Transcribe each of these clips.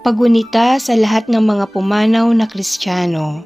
Pagunita sa lahat ng mga pumanaw na Kristiyano.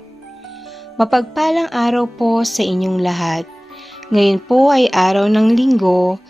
Mapagpalang araw po sa inyong lahat. Ngayon po ay araw ng linggo,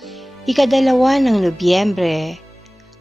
ikadalawa ng Nobyembre.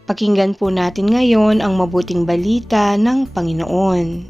Pakinggan po natin ngayon ang mabuting balita ng Panginoon.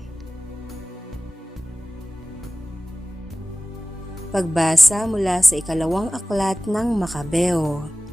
Pagbasa mula sa ikalawang aklat ng Makabeo.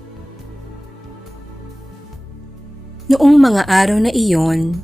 Noong mga araw na iyon,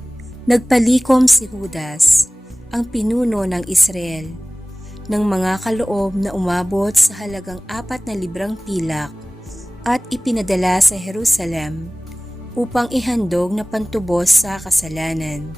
nagpalikom si Judas, ang pinuno ng Israel, ng mga kaloob na umabot sa halagang apat na librang pilak at ipinadala sa Jerusalem upang ihandog na pantubos sa kasalanan.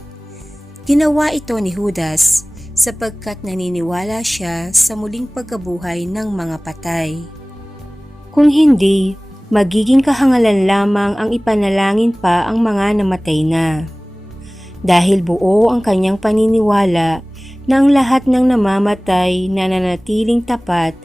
Ginawa ito ni Judas sapagkat naniniwala siya sa muling pagkabuhay ng mga patay. Kung hindi, magiging kahangalan lamang ang ipanalangin pa ang mga namatay na. Dahil buo ang kanyang paniniwala na ang lahat ng namamatay na nanatiling tapat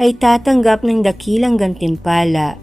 ay tatanggap ng dakilang gantimpala.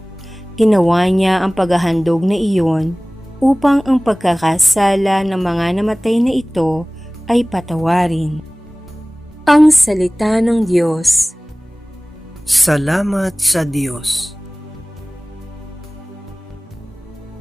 Ginawa niya ang paghahandog na iyon upang ang pagkakasala ng mga namatay na ito ay patawarin. Ang Salita ng Diyos Salamat sa Diyos.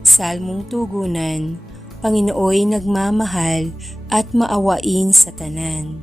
Salmong Tugunan, Panginooy nagmamahal at maawain sa tanan.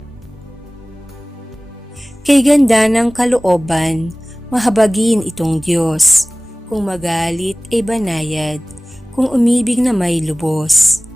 Kay ganda ng kalooban, mahabagin itong Diyos. Kung magalit ay banayad, kung umibig na may lubos.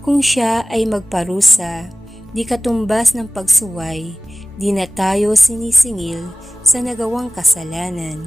Kung siya ay magparusa, di katumbas ng pagsuway, di na tayo sinisingil sa nagawang kasalanan.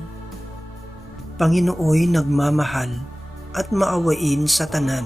Panginooy nagmamahal at maawain sa tanan.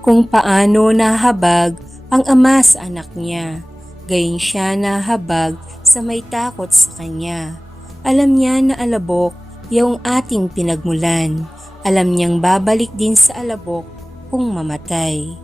kung paano nahabag ang ama sa anak niya. Gayon siya nahabag sa may takot sa kanya. Alam niya na alabok yung ating pinagmulan. Alam niyang babalik din sa alabok kung mamatay.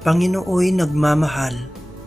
Panginooy nagmamahal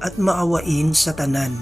at maawain sa tanan.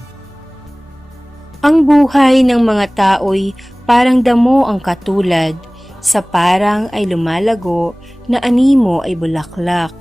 Ang buhay ng mga tao'y parang damo ang katulad, sa parang ay lumalago na animo ay bulaklak.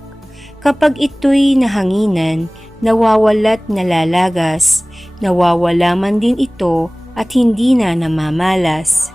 Kapag ito'y nahanginan, nawawalat nalalagas, nawawala man din ito at hindi na namamalas.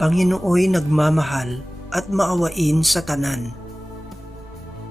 Panginooy nagmamahal at maawain sa tanan.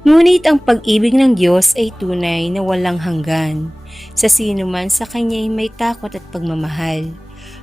Ngunit ang pag-ibig ng Diyos ay tunay na walang hanggan. Sa sino man sa Kanya'y may takot at pagmamahal.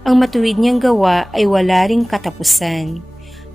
Ang matuwid niyang gawa ay wala ring katapusan.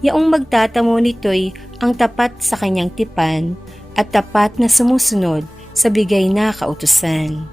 Yaong magtatamo nito'y ang tapat sa kanyang tipan at tapat na sumusunod sa bigay na kautusan.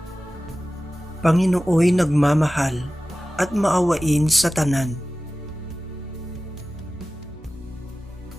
Panginooy nagmamahal at maawain sa tanan.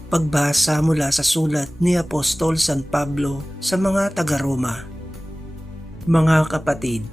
Pagbasa mula sa sulat ni Apostol San Pablo sa mga taga-Roma. Mga kapatid,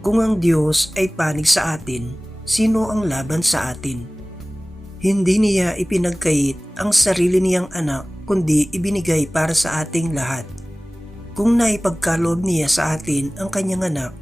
kung ang Diyos ay panig sa atin, sino ang laban sa atin? Hindi niya ipinagkait ang sarili niyang anak kundi ibinigay para sa ating lahat. Kung naipagkaloob niya sa atin ang kanyang anak,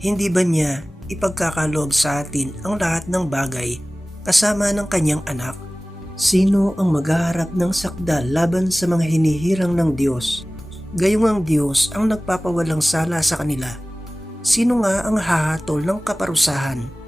hindi ba niya ipagkakaloob sa atin ang lahat ng bagay kasama ng kanyang anak? Sino ang maghaharap ng sakdal laban sa mga hinihirang ng Diyos? Gayong ang Diyos ang nagpapawalang sala sa kanila. Sino nga ang hahatol ng kaparusahan?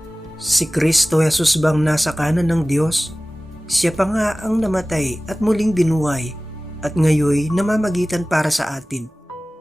Si Kristo Jesus bang nasa kanan ng Diyos? Siya pa nga ang namatay at muling binuhay at ngayoy namamagitan para sa atin.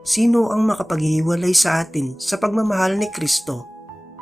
Sino ang makapaghiwalay sa atin sa pagmamahal ni Kristo?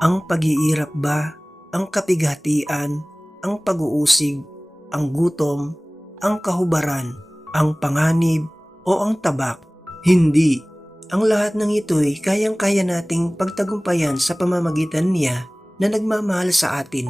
Ang pag-iirap ba? Ang kapighatian? Ang pag-uusig? Ang gutom? Ang kahubaran? Ang panganib? O ang tabak? Hindi. Ang lahat ng ito'y kayang-kaya nating pagtagumpayan sa pamamagitan niya na nagmamahal sa atin.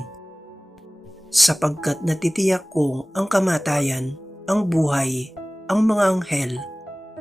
Sapagkat natitiyak kong ang kamatayan, ang buhay, ang mga anghel,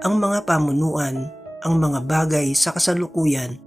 ang mga pamunuan, ang mga bagay sa kasalukuyan,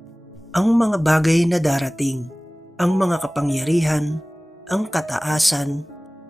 ang mga bagay na darating, ang mga kapangyarihan, ang kataasan,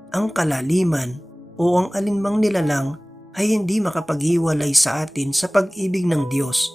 ang kalaliman, o ang alinmang nilalang ay hindi makapaghiwalay sa atin sa pag-ibig ng Diyos.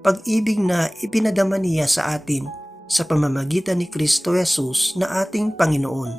Pag-ibig na ipinadama niya sa atin sa pamamagitan ni Kristo Jesus na ating Panginoon.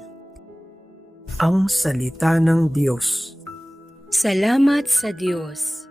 Ang Salita ng Diyos Salamat sa Diyos.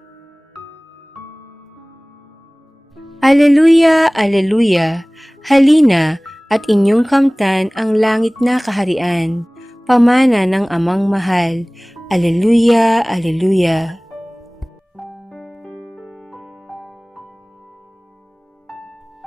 Aleluya, aleluya, halina at inyong kamtan ang langit na kaharian, pamana ng amang mahal. Aleluya, aleluya.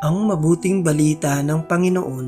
Ang mabuting balita ng Panginoon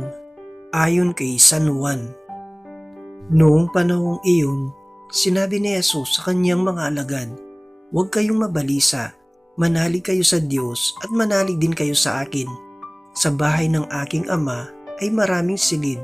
ayon kay San Juan. Noong panahong iyon, sinabi ni Jesus sa kanyang mga alagad, Huwag kayong mabalisa, manalig kayo sa Diyos at manalig din kayo sa akin. Sa bahay ng aking ama ay maraming silid.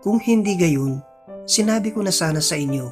Kung hindi gayon, sinabi ko na sana sa inyo.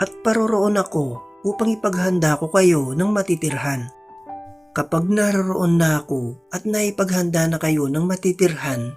At paroroon ako upang ipaghanda ko kayo ng matitirhan. Kapag naroroon na ako at naipaghanda na kayo ng matitirhan,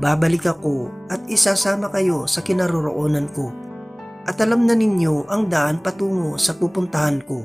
babalik ako at isasama kayo sa kinaroroonan ko. At alam na ninyo ang daan patungo sa pupuntahan ko.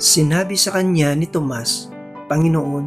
Sinabi sa kanya ni Tomas, Panginoon,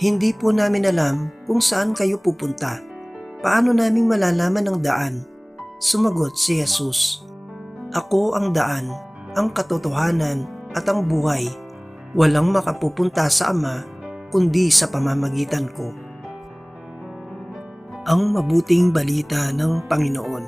hindi po namin alam kung saan kayo pupunta. Paano naming malalaman ang daan? Sumagot si Jesus, Ako ang daan, ang katotohanan at ang buhay. Walang makapupunta sa Ama kundi sa pamamagitan ko. Ang mabuting balita ng Panginoon.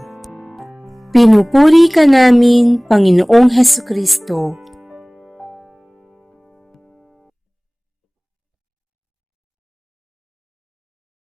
Pinupuri ka namin, Panginoong Heso Kristo.